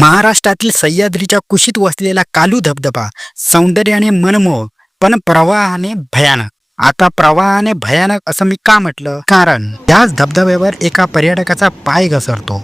महाराष्ट्रातील सह्याद्रीच्या कुशीत वसलेला कालू धबधबा सौंदर्याने मनमोह पण प्रवाहाने भयानक. आता प्रवाहाने भयानक असं मी का म्हटलं? कारण त्याच धबधब्यावर एका पर्यटकाचा पाय घसरतो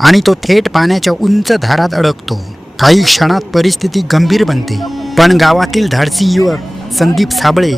आणि तो थेट पाण्याच्या उंच धारात अडकतो. काही क्षणात परिस्थिती गंभीर बनते. पण गावातील धाडसी युवक संदीप साबळे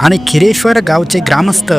आणि खिरेश्वर गावचे ग्रामस्थ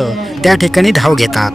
त्या ठिकाणी धाव घेतात.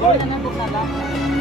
हा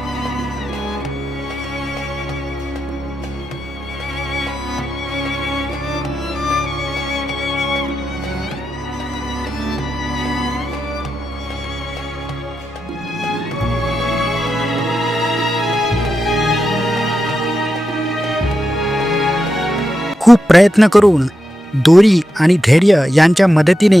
खूप प्रयत्न करून दोरी आणि धैर्य यांच्या मदतीने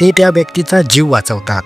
ते त्या व्यक्तीचा जीव वाचवतात.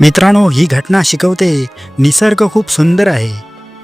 मित्रांनो ही घटना शिकवते निसर्ग खूप सुंदर आहे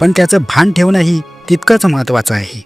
पण त्याचं भान ठेवणंही तितकंच महत्त्वाचं आहे.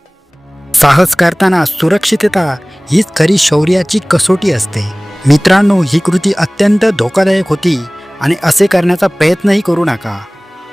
साहस करताना सुरक्षितता हीच खरी शौर्याची कसोटी असते. मित्रांनो ही कृती अत्यंत धोकादायक होती आणि असे करण्याचा प्रयत्नही करू नका.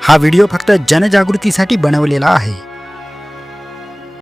हा व्हिडिओ फक्त जनजागृतीसाठी बनवलेला आहे.